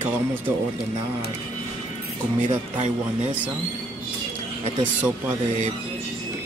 acabamos de ordenar comida taiwanesa. Esta es sopa de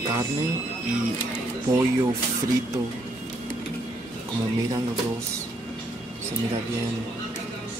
carne y pollo frito. Como miran los dos, se mira bien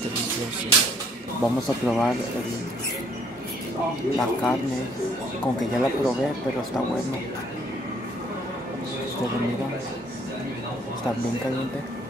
delicioso. Vamos a probar la carne, con que ya la probé, pero está bueno. Ustedes miran, está bien caliente.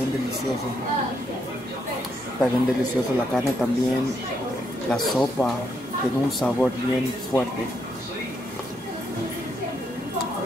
Bien delicioso. Está bien delicioso la carne también. La sopa tiene un sabor bien fuerte.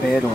Pero,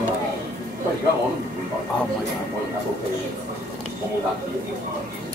oh my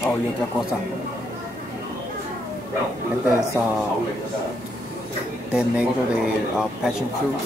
god. Y otra cosa. Este es ah, té negro de ah, passion fruit.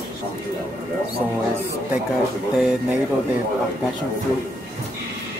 So es té negro de ah, passion fruit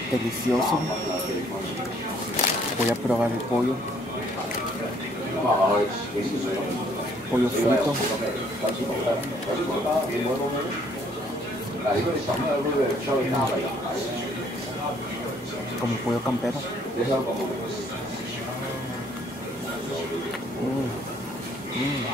delicioso. Voy a probar el pollo. Pollo frito. Como pollo campero. Mm. Mm.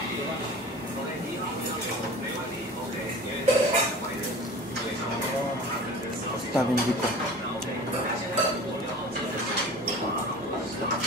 Está bien rico.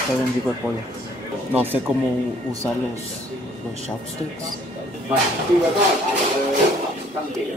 Está bien rico el pollo. No sé cómo usar los, los chopsticks.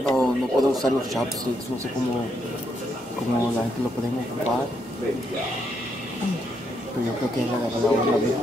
No, no puedo usar los chopsticks. No sé cómo, cómo la gente lo puede ocupar. Pero yo creo que es la la onda bien.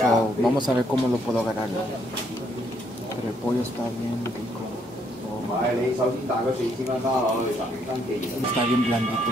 So, vamos a ver cómo lo puedo agarrar. Pero el pollo está bien rico. Oh, 买你首先带嗰四千蚊翻去实名登记。 Está bien blandito.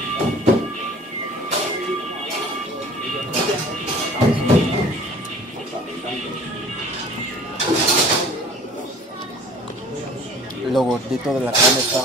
Lo gordito de la carne está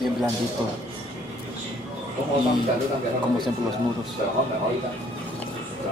bien blandito. Y como siempre los nudos.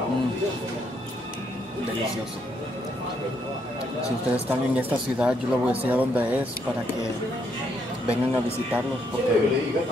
Mm, Delicioso. Si ustedes están en esta ciudad, yo les voy a decir a dónde es para que vengan a visitarlos porque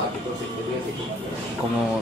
como,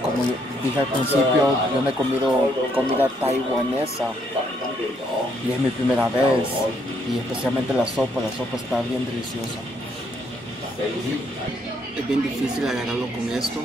como dije al principio, yo no he comido comida taiwanesa y es mi primera vez y especialmente la sopa, la sopa está bien deliciosa. Es bien difícil agarrarlo con esto.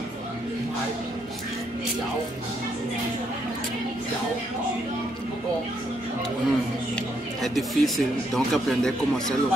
Mm, es difícil, tengo que aprender cómo hacerlo.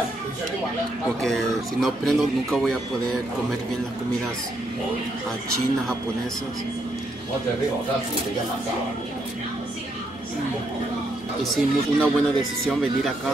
Porque si no aprendo nunca voy a poder comer bien las comidas ah, chinas, japonesas. Hicimos una buena decisión venir acá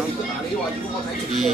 y,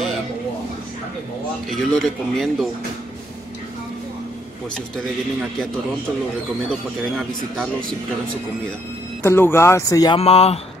y yo lo recomiendo. Por si ustedes vienen aquí a Toronto, lo recomiendo para que vengan a visitarlos y prueben su comida. Este lugar se llama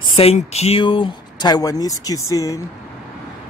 St. Q Taiwanese Cuisine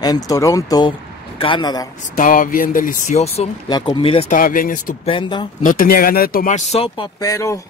en Toronto, Canadá. Estaba bien delicioso, la comida estaba bien estupenda. No tenía ganas de tomar sopa, pero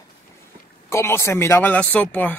como se miraba la sopa,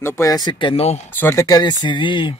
no puedo decir que no. Suerte que decidí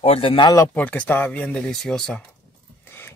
ordenarla porque estaba bien deliciosa.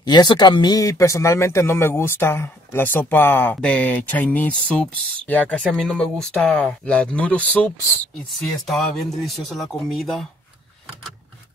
Y eso que a mí personalmente no me gusta la sopa de Chinese soups. Ya casi a mí no me gusta las noodle soups. Y sí, estaba bien deliciosa la comida.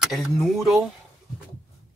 El nuro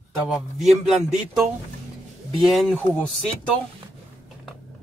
estaba bien blandito, bien jugosito.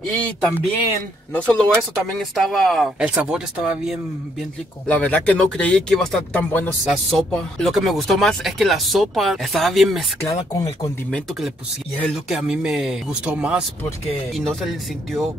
Y también, no solo eso, también estaba, el sabor estaba bien, bien rico. La verdad que no creí que iba a estar tan bueno la sopa. Lo que me gustó más es que la sopa estaba bien mezclada con el condimento que le pusieron. Y es lo que a mí me gustó más porque, y no se le sintió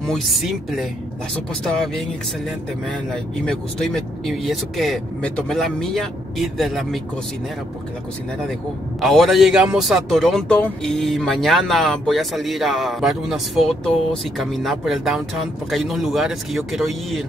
muy simple. La sopa estaba bien excelente, man. y me gustó. Y, me- eso que me tomé la mía y de la mi cocinera, porque la cocinera dejó. Ahora llegamos a Toronto y mañana voy a salir a ver unas fotos y caminar por el downtown, porque hay unos lugares que yo quiero ir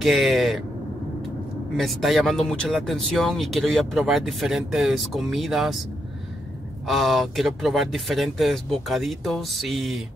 que me está llamando mucho la atención y quiero ir a probar diferentes comidas. Ah, quiero probar diferentes bocaditos y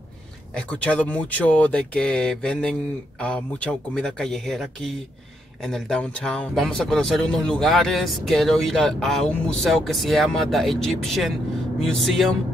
he escuchado mucho de que venden ah, mucha comida callejera aquí en el downtown. Vamos a conocer unos lugares. Quiero ir a, un museo que se llama The Egyptian Museum.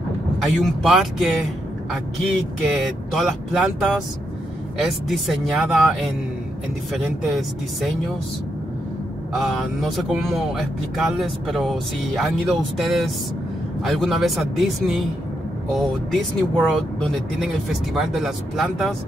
Hay un parque aquí que todas las plantas es diseñada en, en diferentes diseños. Ah, no sé cómo explicarles, pero si han ido ustedes alguna vez a Disney o Disney World, donde tienen el festival de las plantas,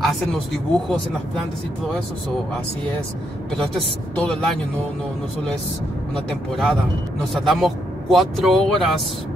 hacen los dibujos en las plantas y todo eso, so, así es. Pero esto es todo el año, no, no, no solo es una temporada. Nos tardamos cuatro horas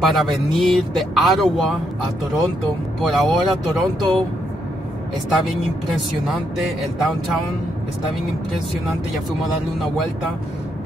para venir de Ottawa a Toronto. Por ahora Toronto está bien impresionante, el downtown está bien impresionante, ya fuimos a darle una vuelta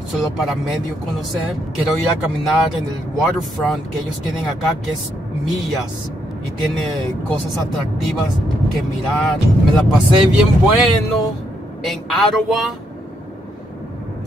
solo para medio conocer. Quiero ir a caminar en el waterfront que ellos tienen acá, que es millas y tiene cosas atractivas que mirar. Me la pasé bien bueno en Ottawa.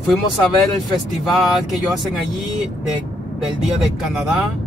Fuimos a ver el festival que ellos hacen allí de, del Día de Canadá.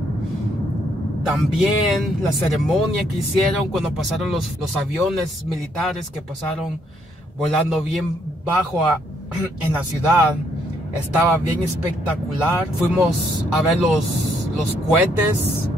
También la ceremonia que hicieron cuando pasaron los, los aviones militares que pasaron volando bien bajo en la ciudad. Estaba bien espectacular. Fuimos a ver los, los cohetes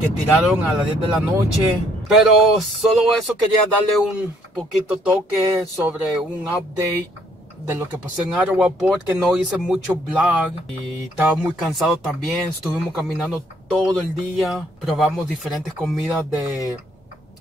que tiraron a las 10 de la noche. Pero solo eso quería darle un poquito toque sobre un update de lo que pasó en Ottawa porque no hice mucho blog y estaba muy cansado también. Estuvimos caminando todo el día. Probamos diferentes comidas de,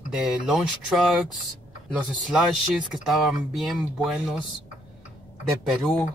de lunch trucks, los slushies que estaban bien buenos de Perú.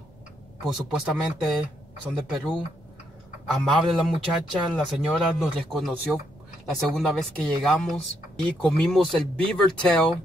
Pues supuestamente son de Perú. Amable la muchacha, la señora nos reconoció la segunda vez que llegamos y comimos el beaver tail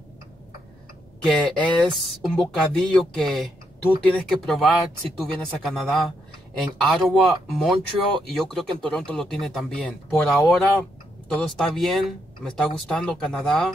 que es un bocadillo que tú tienes que probar si tú vienes a Canadá en Ottawa, Montreal y yo creo que en Toronto lo tiene también. Por ahora todo está bien, me está gustando Canadá,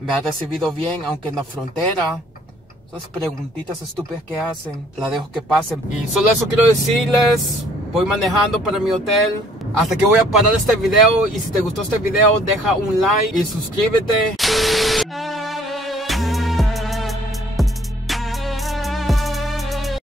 me ha recibido bien, aunque en la frontera esas preguntitas estúpidas que hacen, la dejo que pasen. Y solo eso quiero decirles, voy manejando para mi hotel. Hasta que voy a parar este video y si te gustó este video deja un like y suscríbete.